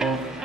Let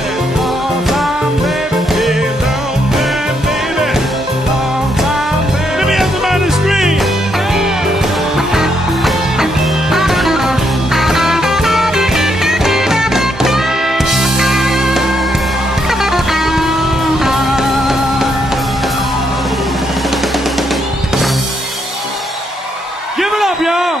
up, y'all.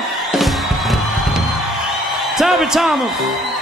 Tabby Thomas.